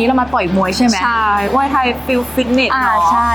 นี้เรามาต่อยมวยใช่ไหมใช่มวยไทยฟิลฟิตเนสอ่าเนาะใช่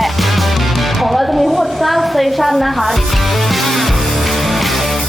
ของเราจะมีทั้งหมด9 station นะคะ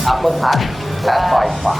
อัพเปอร์คัตและต่อยขวา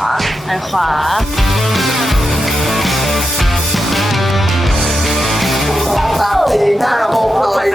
อันขวา สามสี่ห้าหกต่อย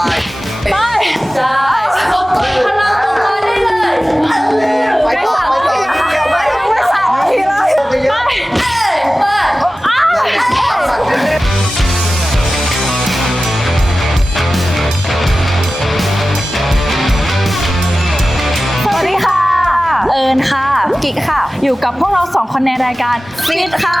กิกค่ะ อยู่กับพวกเราสองคนในรายการฟิตค่ะ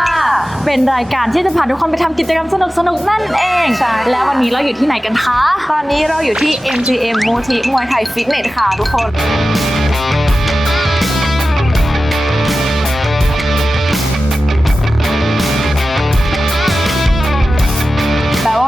เป็นรายการที่จะพาทุกคนไปทำกิจกรรมสนุกๆ นั่นเอง ใช่ค่ะ แล้ววันนี้เราอยู่ที่ไหนกันคะ ตอนนี้เราอยู่ที่ MGM มูทีมวยไทยฟิตเนสค่ะทุกคน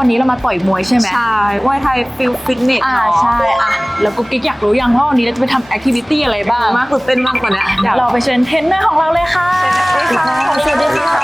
ว่าวันนี้เรามาต่อยมวยใช่ไหมใช่มวยไทยฟิลฟิตเนสอ่าเนาะใช่อะแล้วกุ๊กกิ๊กอยากรู้ยังว่าวันนี้เราจะไปทำแอคทิวิตี้อะไรบ้างมากตื่นเต้นมากกว่าเนี้ยอยากเราไปเชิญเทรนเนอร์ของเราเลยค่ะสวัสดีค่ะสวัสดีค่ะ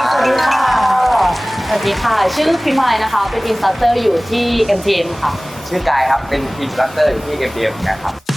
สวัสดีค่ะชื่อพิมายนะคะ เป็นอินสตรัคเตอร์อยู่ที่ MTM ค่ะ ชื่อกายครับ เป็นอินสตรัคเตอร์อยู่ที่ MDM นะครับ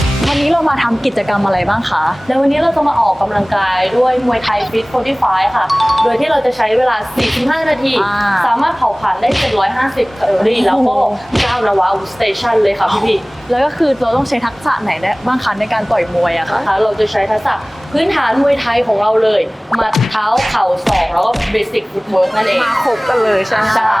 วันนี้เรามาทำกิจกรรมอะไรบ้างคะแล้ววันนี้เราจะมาออกกำลังกายด้วยมวยไทยฟิต45ค่ะ โดยที่เราจะใช้เวลา 45 นาที อ่าสามารถเผาผลาญได้ 750 แคลอรี่ แล้วก็9นวาอุสเตชันเลยค่ะพี่พี่แล้วก็คือเราต้องใช้ทักษะไหนได้บ้างคะในการต่อยมวยอะคะนะคะ เราจะใช้ทักษะพื้นฐานมวยไทยของเราเลยหมัดเท้าเข่าศอกแล้วก็เบสิกฟุตเวิร์กนั่นเองมาครบกันเลยใช่ไหมใช่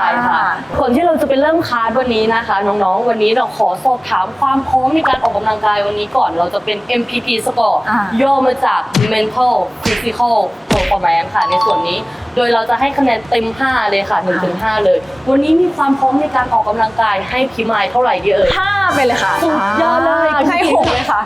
ค่ะก่อนที่เราจะไปเริ่มคลาสวันนี้นะคะ น้องๆ วันนี้เราขอสอบถามความพร้อมในการออกกำลังกายวันนี้ก่อนเราจะเป็น MPP Score อ่าย่อมาจาก Mental Physical Performance ค่ะในส่วนนี้ โดยเราจะให้คะแนนเต็ม 5 เลยค่ะ1ถึง5เลย วันนี้มีความพร้อมในการออกกำลังกายให้พิมายเท่าไหร่ดีเอ่ยห้าไปเลยค่ะสุดยอดเลยาให้หกเลยค่ะ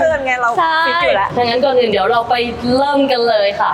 เกินไงเราใช่ฟิตอยู่แล้วดังนั้นก่อนอื่นเดี๋ยวเราไปเริ่มกันเลยค่ะ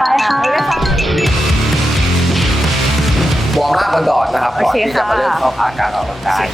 ไปค่ะวอร์มอัพกันก่อนนะครับก่อนโอเคที่จะมาค่ะเริ่มเข้าผ่านการออกกำลังกาย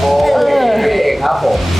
โอเคครับผม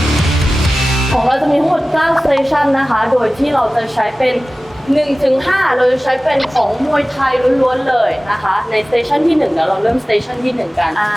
ของเราจะมีทั้งหมด9 station นะคะ โดยที่เราจะใช้เป็น1ถึง5เราจะใช้เป็นของมวยไทยล้วนๆเลยนะคะ ในสเตชันที่1เดี๋ยวเราเริ่มสเตชันที่ 1 กันอ่า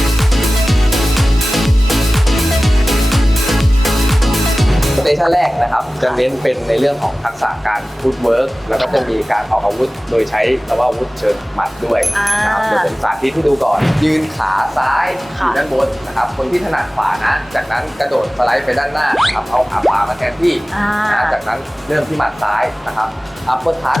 เตชันแรกนะครับ จะเน้นเป็นในเรื่องของทักษะการฟุตเวิร์กแล้วก็จะมีการออกอาวุธ โดยใช้นว่าอาวุธเชิงหมัดด้วยอ่านนะครับเดี๋ยวผมสาธิตให้ดูก่อน ยืนขาซ้ายอค่ะยู่ด้านบนนะครับ คนที่ถนัดขวานะ จากนั้นกระโดดสไลด์ไปด้านหน้านะครับเอาขาขวามาแทนที่อ่านะจากนั้นเริ่มที่หมัดซ้ายนะครับอัปเปอร์ทัช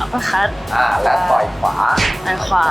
อัปเปอร์คัตอ่า และต่อยขวาอันขวา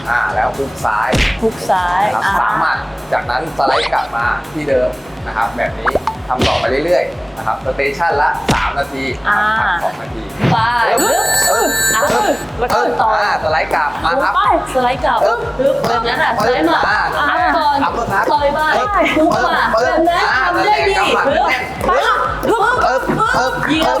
อ่า แล้วฮุกซ้ายฮุกซ้ายนะครับอ่สามหมัด จากนั้นสไลด์กลับมาที่เดิมนะครับ แบบนี้ ทำต่อไปเรื่อยๆนะครับสเตชันละ 3 นาทีนะครับพักสองนาทีไปเออเอออะเออแล้วก็ต่ออ่าสไลด์กลับมาครับไปสไลด์กลับเออปึ๊บแบบนั้นอะสไลด์มาอ่าอัพก่อนอัพก่อนครับต่อยมาเออฮุกมาเออแบบนั้นอ่าทำได้ดีกำหมัดปึ๊บแน่นไปค่ะปึ๊บเออเออเยี่ยม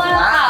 มากค่ะ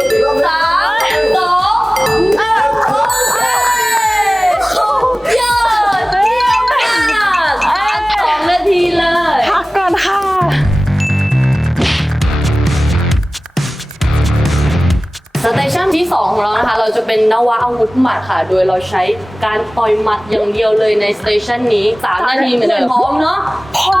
วะอาวุธหมัดค่ะ โดยเราใช้การต่อยหมัดอย่างเดียวเลยในสเตชันนี้3นาทีเหมือนเดิมพร้อมเนาะพร้อ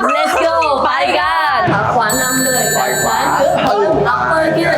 ม let's go ไปกันขาขวานำเลยไปขวาปึ๊บปึ๊บอัพเปอร์ขึ้น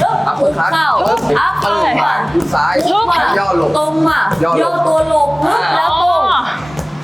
ปึ๊บอัพเปอร์คัทเข้าปึ๊บอัพเปอปึ๊บร์มายุดซ้ายมาย่อลงตรงมาย่อลงย่อตัวหลบปึ๊บแล้วตรง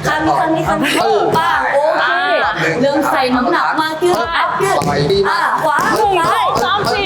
คันนี้คันนี้คันนี้เออป้างโอเคอ่าเริ่มใส่น้ำหนักมากขึ้นอัพขึ้นต่อยดีมาอ่ากขวาซ้ายสามสี่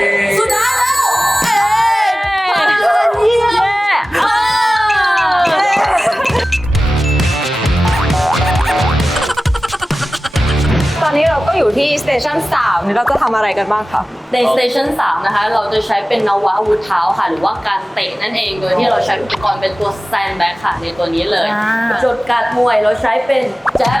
ที่สเตชัน3นี่เราจะทำอะไรกันบ้างคะ ในสเตชัน3นะคะ เราจะใช้เป็นนวะอาวุธเท้าค่ะ หรือว่าการเตะนั่นเอง โดยที่เราใช้อุปกรณ์เป็นตัวแซนแบ็คค่ะ ในตัวนี้เลย อ่า จุดการมวยเราใช้เป็นแจ็ค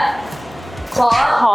คอร์ขอ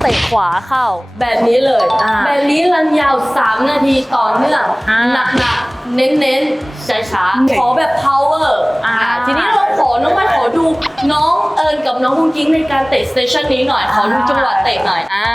เตะขวาเข้า แบบนี้เลย อ่าแบบนี้รันยาว 3 นาทีต่อเนื่อง อ่าหนักๆ เน้นๆ ช้าๆ ขอแบบ power อ่า อ่าทีนี้เราขอน้องไม่ขอดูน้องเอิญกับน้องกุ้งกิ้งในการเตะสเตชันนี้หน่อย ขอดูจังหวะเตะหน่อย อ่า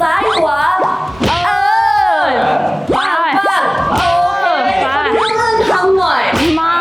ซ้ายขวาเออไปปังปังโอเคไปน้องเอิญทำหน่อยมา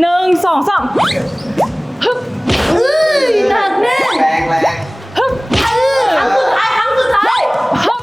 หนึ่งสองสามฮึบเอ้ยหนักแน่นแรงแรงฮึบเออครั้งสุดท้ายครั้งสุดท้ายฮึบ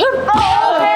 ฮึบโอเค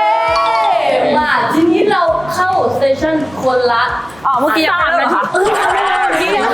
มาทีนี้เราเข้าสเตชันคนละอ๋อเมื่อกี้ยังไม่เริ่มเหรอคะเออยังไม่เริ่มเมื่อกี้ยัง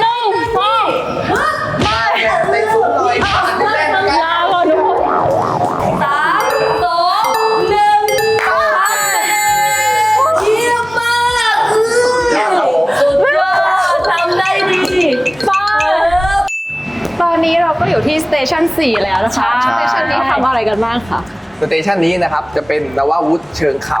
แล้วนะคะใช่ สเตชันนี้ทำอะไรกันบ้างคะ สเตชันนี้นะครับจะเป็นนวาวุธเชิงเข่า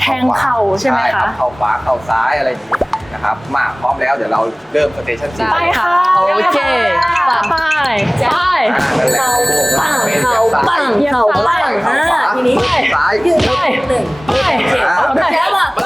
แทงเข่าใช่ไหมครัคะบเข่าขวาเข่าซ้ายอะไรอย่างนี้นะครับมาพร้อมแล้วเดี๋ยวเราเริ่มสเตชันสี่ไปค่ะโอเคไปไปอ่านั่นแหละเข่าปังเข่าปังเข่าปังเข่าอ่าขวาทีนี้ ซ้ายยืดหนึ่งไปอ่าไปแค่ว่าเข้าไ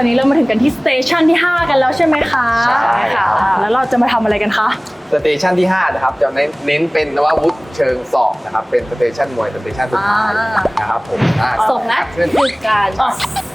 อนนี้เรามาถึงกันที่สเตชันที่ 5 กันแล้วใช่ไหมคะใช่ค่ะ แล้วเราจะมาทำอะไรกันคะ สเตชันที่5นะครับจะเน้นเน้นเป็นนวาวุธเชิงศอกนะครับเป็นสเตชันมวยสเตชันสุดท้ายนะครับผมอ่าศอกนะขึ้น คือการ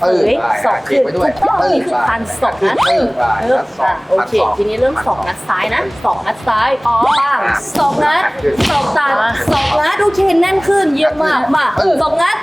เออเอ้ยได้ศอกเก็คืบอไว้ด้วยถูกต้องนี่คือการศอกนะเออได้เออนัดศอกโอเคนัดศอกทีนี้เริ่มศอกนัดซ้ายนะศอกนัดซ้ายอ๋อปังศอกนัดศอกตัดศอกนัดโอเคแน่นขึ้นเยี่ยมมากมาศอกนัด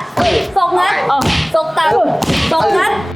ศอกนัดศอกตัดศอกนัดสิบหมัด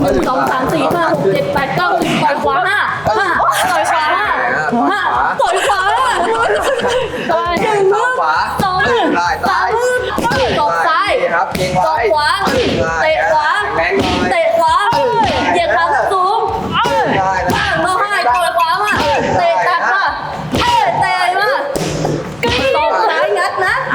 หนึ่งสองสามสี่ห้าหกเจ็ดแปดเก้าสิบต่อยขวาห้าห้าต่อยขวาห้าห้าต่อยขวาห้าต่หนึ่งสอา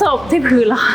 กำลังจะสบที่พื้นแล้วค่ะ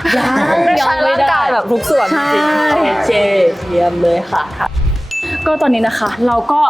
ได้ใช้ร่างกายแบบทุกส่วนจริงโอเคเยี่ยมเลยค่ะ ก็ตอนนี้นะคะ เราก็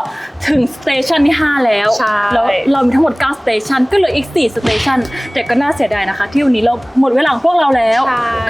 ถึงสเตชันที่ 5 แล้วใช่ แล้วเรามีทั้งหมด 9 สเตชันก็เหลืออีก 4 สเตชันแต่ก็น่าเสียดายนะคะ ที่วันนี้เราหมดเวลาของพวกเราแล้ว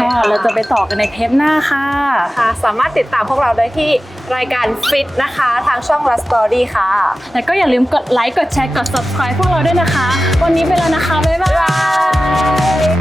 ก็เราจะไปต่อกันในเทปหน้าค่ะ ค่ะสามารถติดตามพวกเราได้ที่รายการฟิตนะคะ ทางช่อง Last Story ค่ะ แล้วก็อย่าลืมกดไลค์ กดแชร์ กด subscribe พวกเราด้วยนะคะ วันนี้ไปแล้วนะคะ บ๊ายบาย